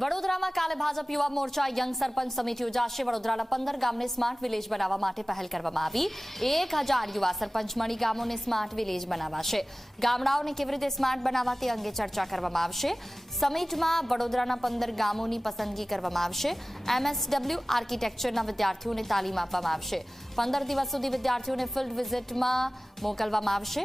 વડોદરામાં કાલે ભાજપ યુવા મોરચા યંગ સરપંચ સમિતિ યોજાશે વડોદરાના પંદર ગામને સ્માર્ટ વિલેજ બનાવવા માટે પહેલ કરવામાં આવી. એક યુવા સરપંચ મળી ગામોને સ્માર્ટ વિલેજ બનાવાશે. ગામડાઓને કેવી રીતે સ્માર્ટ બનાવવા તે અંગે ચર્ચા કરવામાં આવશે. સમિટમાં વડોદરાના પંદર ગામોની પસંદગી કરવામાં આવશે. એમએસડબલ્યુ આર્કિટેક્ચરના વિદ્યાર્થીઓને તાલીમ આપવામાં આવશે. પંદર દિવસ સુધી વિદ્યાર્થીઓને ફિલ્ડ વિઝિટમાં મોકલવામાં આવશે.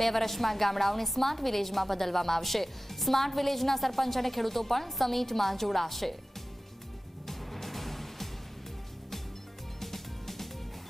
બે વર્ષમાં ગામડાઓને સ્માર્ટ વિલેજમાં બદલવામાં આવશે. સ્માર્ટ વિલેજના સરપંચ અને ખેડૂતો પણ સમિટમાં જોડાશે.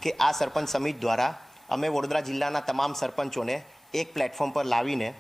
કે આ સરપંચ સમિતિ દ્વારા અમે વડોદરા જિલ્લાના તમામ સરપંચોને એક પ્લેટફોર્મ પર લાવીને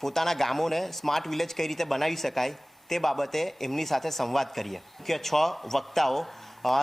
પોતાના ગામોને સ્માર્ટ વિલેજ કઈ રીતે બનાવી શકાય તે બાબતે એમની સાથે સંવાદ કરીએ. કે છ વક્તાઓ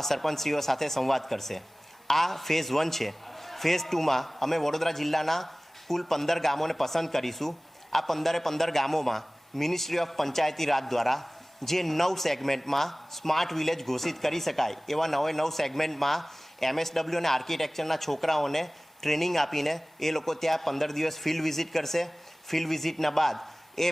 સરપંચશ્રીઓ સાથે સંવાદ કરશે. આ ફેઝ વન છે. ફેઝ ટુમાં અમે વડોદરા જિલ્લાના કુલ પંદર ગામોને પસંદ કરીશું. આ પંદરે પંદર ગામોમાં મિનિસ્ટ્રી ઓફ પંચાયતી રાજ દ્વારા જે નવ સેગમેન્ટમાં સ્માર્ટ વિલેજ ઘોષિત કરી શકાય. એવા નવે નવ સેગમેન્ટમાં એમએસડબલ્યુ અને આર્કિટેક્ચરના છોકરાઓને ટ્રેનિંગ આપીને એ લોકો ત્યાં પંદર દિવસ ફિલ્ડ વિઝિટ કરશે. ફિલ્ડ વિઝિટના બાદ એ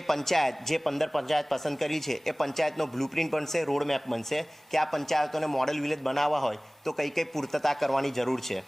પંચાયત, જે પંદર પંચાયત પસંદ કરી છે, એ પંચાયતનો બ્લુપ્રિન્ટ બનશે રોડ મેપ બનશે કે આ પંચાયતોને મોડલ વિલેજ બનાવવા હોય તો કઈ કઈ પૂર્તતા કરવાની જરૂર છે.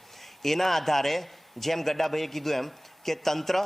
એના આધારે જેમ ગડ્ડાભાઈએ કીધું એમ કે તંત્ર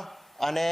અને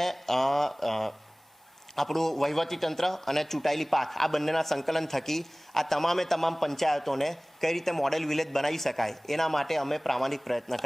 આપણું વહીવટી તંત્ર અને ચૂંટાયેલી પાક, આ બંનેના સંકલન થકી આ તમામે તમામ પંચાયતોને કઈ રીતે મોડેલ વિલેજ બનાવી શકાય, એના માટે અમે પ્રામાણિક પ્રયત્ન કરવા